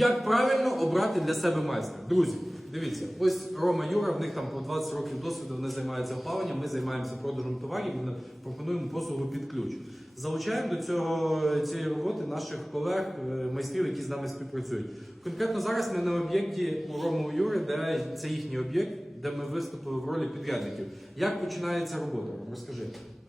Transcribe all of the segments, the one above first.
Як правильно обрати для себе майстра? Друзі, дивіться, ось Рома Юра, в них там по 20 років досвіду, вони займаються опаленням, ми займаємося продажем товарів, ми пропонуємо послугу під ключ. Залучаємо до цього цієї роботи наших колег, е, майстрів, які з нами співпрацюють. Конкретно зараз ми на об'єкті у Рома у Юри, де це їхній об'єкт, де ми виступили в ролі підрядників. Як починається робота? Розкажи.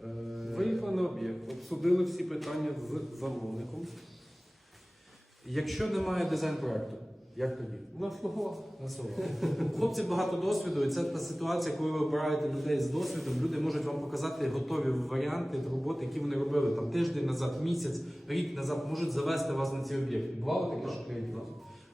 Е, Виїхали на об'єкт, обсудили всі питання з замовником. Якщо немає дизайн проекту, як тоді? На слово. На слово. У хлопців багато досвіду, і це та ситуація, коли ви обираєте людей з досвідом, люди можуть вам показати готові варіанти роботи, які вони робили там тиждень назад, місяць, рік назад, можуть завести вас на ці об'єкти. Бувало таке, що клієнт?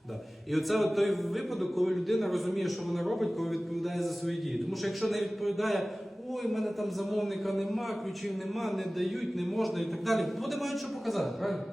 Да. І оце от той випадок, коли людина розуміє, що вона робить, коли відповідає за свої дії. Тому що якщо не відповідає, ой, в мене там замовника нема, ключів нема, не дають, не можна і так далі. Вони мають що показати, правильно?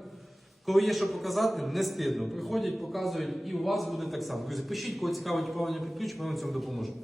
Коли є що показати, не стидно. Приходять, показують, і у вас буде так само. Пишіть, кого цікавить плавання під ключ, ми вам цьому допоможемо.